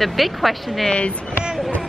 The big question is,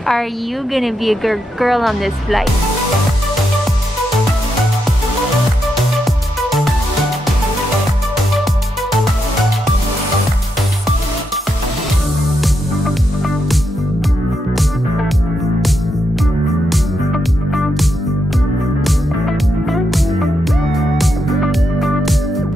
are you gonna be a good girl on this flight?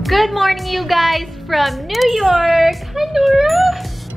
Good morning, you guys from New York. Hi, Norah.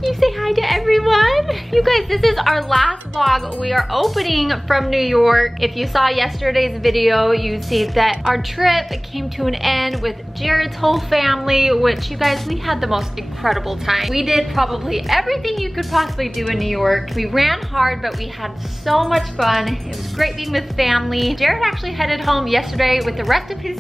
You say hi to everyone. You guys, this is our last vlog. We are opening from New York. If you saw yesterday's video, you see that our trip came to an end with Jared's whole family, which you guys, we had the most incredible time. We did probably everything you could possibly do in New York. We ran hard, but we had so much fun. It was great being with family. Jared actually headed home yesterday with the rest of his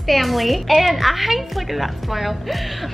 family, and I, look at that smile.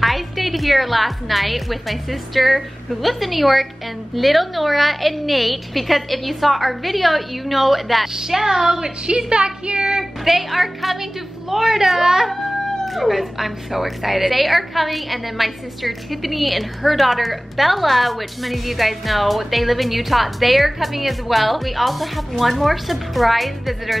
I stayed here last night with my sister who lives New York and little Norah and Nate because if you saw our video, you know that Chelle, which she's back here, they are coming to Florida. You guys, I'm so excited. They are coming and then my sister Tiffany and her daughter Bella, which many of you guys know, they live in Utah. They are coming as well. We also have one more surprise visitor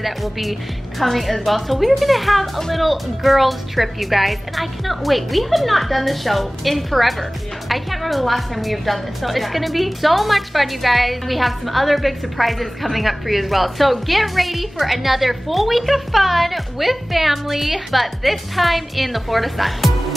that will be coming as well. So we're gonna have a little girls trip, you guys, and I cannot wait. We have not done the show in forever. Yeah. I can't remember the last time we have done this. So it's yeah. gonna be so much fun, you guys. We have some other big surprises coming up for you as well. So get ready for another full week of fun with family, but this time time in the Florida sun.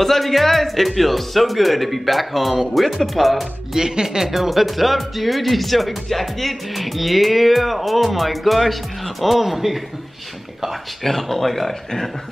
What's up you guys? It feels so good to be back home with the pup. Yeah, what's up dude? You so excited? Yeah, oh my gosh. Oh my gosh. Oh my gosh.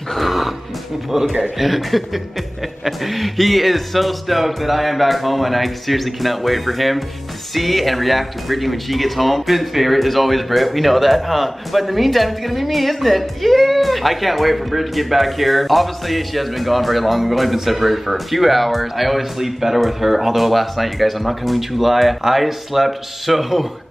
Oh my gosh. okay. he is so stoked that I am back home and I seriously cannot wait for him to see and react to Brittany when she gets home. Finn's favorite is always Britt, we know that, huh? But in the meantime, it's gonna be me, isn't it? Yeah! I can't wait for Britt to get back here. Obviously, she hasn't been gone very long. We've only been separated for a few hours. I always sleep better with her, although last night, you guys, I'm not going to lie, I slept so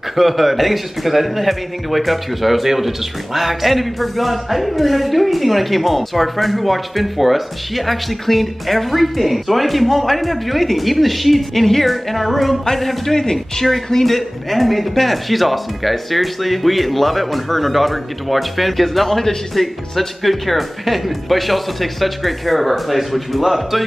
good. I think it's just because I didn't have anything to wake up to, so I was able to just relax. And to be perfectly honest, I didn't really have to do anything when I came home. So our friend who watched Finn for us, she actually cleaned everything. So when I came home, I didn't have to do anything. Even the sheets in here in our room, I didn't have to do anything. Sherry cleaned it and made the bed. She's awesome, guys. Seriously, we love it when her and her daughter get to watch Finn because not only does she take such good care of Finn, but she also takes such great care of our place, which we love. So you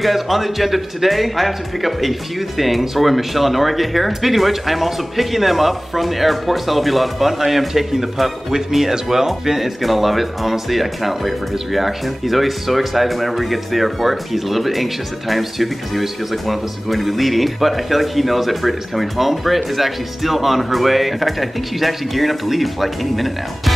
guys, on the agenda today, I have to pick up a few things for when Michelle and Norah get here. Speaking of which, I'm also picking them up from the airport, so that'll be a lot of fun. I am taking the pup with me as well. Finn is gonna love it, honestly. I cannot wait for his reaction. He's always so excited whenever we get to the airport. He's a little bit anxious at times too because he always feels like one of us is going to be leading, but I feel like he knows that Britt is coming home. Britt is actually still on her way. In fact, I think she's actually gearing up to leave like any minute now.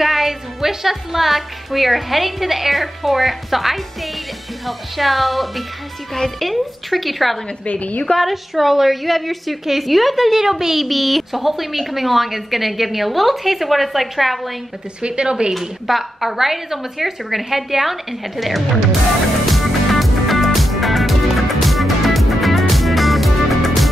Guys, wish us luck. We are heading to the airport. So I stayed to help Chelle because you guys, it is tricky traveling with baby. You got a stroller, you have your suitcase, you have the little baby. So hopefully me coming along is gonna give me a little taste of what it's like traveling with the sweet little baby. But our ride is almost here, so we're gonna head down and head to the airport.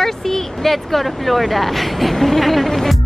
Let's go to Florida.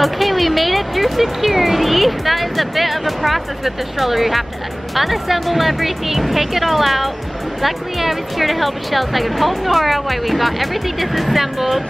Okay, we made it through security. That is a bit of a process with the stroller. You have to unassemble everything, take it all out. Luckily, I was here to help Michelle so I could hold Norah while we got everything disassembled.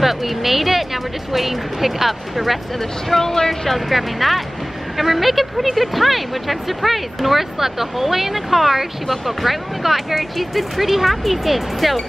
But we made it. Now we're just waiting to pick up the rest of the stroller. Chelle's grabbing that and we're making pretty good time, which I'm surprised. Norah slept the whole way in the car. She woke up right when we got here and she's been pretty happy since. So,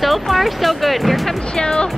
so far so good. Here comes Chelle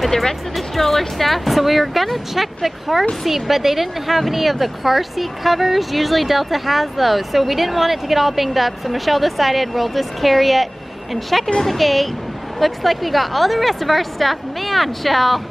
with the rest of the stroller stuff. So we were gonna check the car seat, but they didn't have any of the car seat covers. Usually Delta has those. So we didn't want it to get all banged up. So Michelle decided we'll just carry it and check it at the gate Looks like we got all the rest of our stuff. Man, Chelle,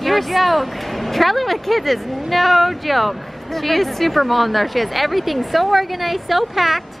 you're joke. Traveling with kids is no joke. She is super mom though. She has everything so organized, so packed.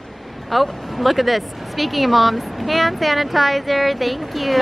Oh, look at this. Speaking of moms, hand sanitizer, thank you.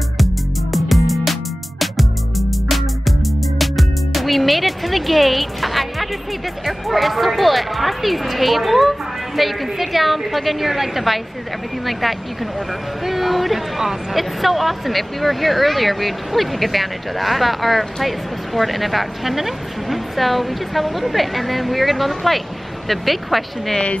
we made it to the gate. I had to say this airport is so cool. It has these tables that you can sit down, plug in your like devices, everything like that. You can order food. It's awesome. It's so awesome. If we were here earlier, we'd totally take advantage of that. But our flight is supposed to board in about 10 minutes. Mm -hmm. So we just have a little bit and then we're gonna go on the flight. The big question is,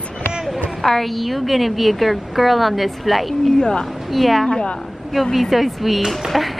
are you gonna be a good girl on this flight? Yeah. Yeah. Yeah. You'll be so sweet.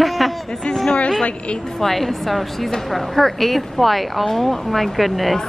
this is Norah's like eighth flight, so she's a pro. Her eighth flight, oh my goodness.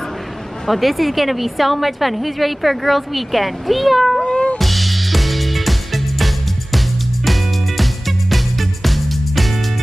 Well, this is gonna be so much fun. Who's ready for a girls' weekend? We are!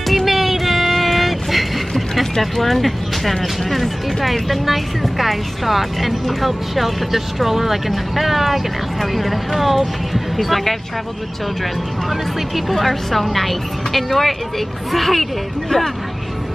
We made it! Step one. You guys, the nicest guy stopped and he helped Chelle put the stroller like in the bag and asked how he's gonna mm-hmm. help. He's like, I've traveled with children. Honestly, people are so nice. And Norah is excited.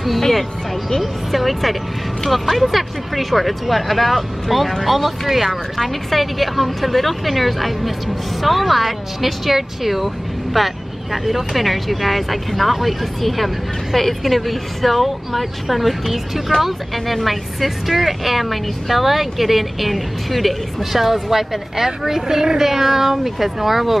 Yes. Excited. So excited. So the flight is actually pretty short. It's what, about three al almost three hours. I'm excited to get home to little Finners. I've missed him so much. Missed Jared too, but that little Finners, you guys. I cannot wait to see him. But it's gonna be so much fun with these two girls. And then my sister and my niece Bella get in in two days. Michelle is wiping everything down because Norah will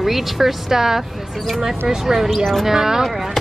reach for stuff. This isn't my first rodeo. No.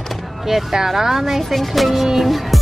Get that all nice and clean.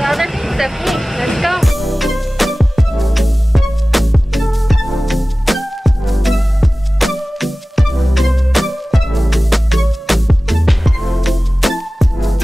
the other let's go.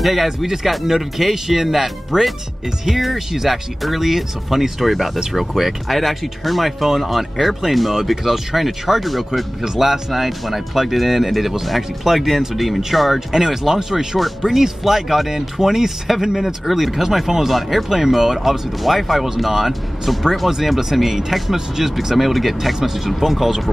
Hey guys, we just got notification that Britt is here. She's actually early. So funny story about this real quick. I had actually turned my phone on airplane mode because I was trying to charge it real quick because last night when I plugged it in and it wasn't actually plugged in so it didn't even charge. Anyways, long story short, Brittany's flight got in 27 minutes early because my phone was on airplane mode. Obviously the Wi-Fi wasn't on. So Britt wasn't able to send me any text messages because I'm able to get text messages and phone calls over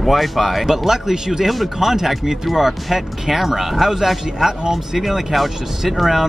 Wi-Fi. But luckily she was able to contact me through our pet camera. I was actually at home sitting on the couch just sitting around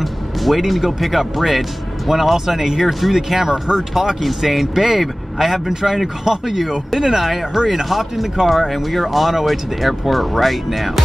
waiting to go pick up Britt when all of a sudden I hear through the camera her talking saying, babe, I have been trying to call you. Finn and I hurry and hopped in the car and we are on our way to the airport right now.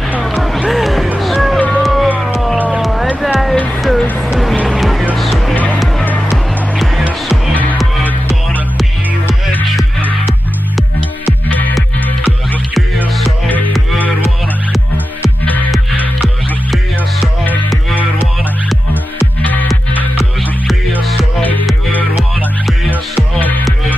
Together in our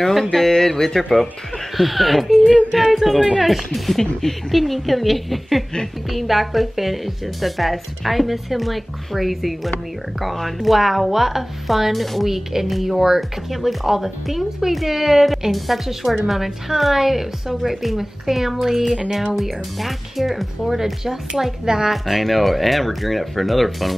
own bed with her pup. you guys, oh my gosh. Can you come here? Being back with Finn is just the best. I miss him like crazy when we were gone. Wow, what a fun week in New York. I can't believe all the things we did in such a short amount of time. It was so great being with family. And now we are back here in Florida just like that. I know, and we're gearing up for another fun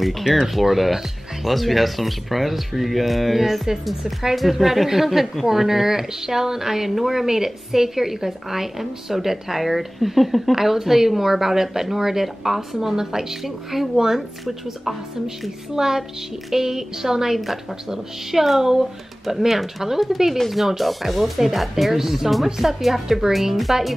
week oh here in oh Florida. Plus, we have some surprises for you guys. Yes, there's some surprises right around the corner. Chelle and I and Norah made it safe here. You guys, I am so dead tired. I will tell you more about it, but Norah did awesome on the flight. She didn't cry once, which was awesome. She slept, she ate. Chelle and I even got to watch a little show. But man, traveling with a baby is no joke. I will say that there's so much stuff you have to bring. But you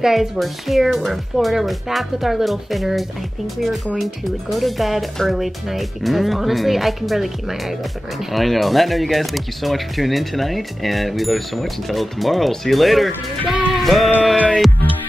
guys, we're here, we're in Florida, we're back with our little finners. I think we are going to go to bed early tonight because mm -hmm. honestly, I can barely keep my eyes open right now. I know. On that note, you guys, thank you so much for tuning in tonight. And we love you so much. Until tomorrow, we'll see you later. We'll see you Bye.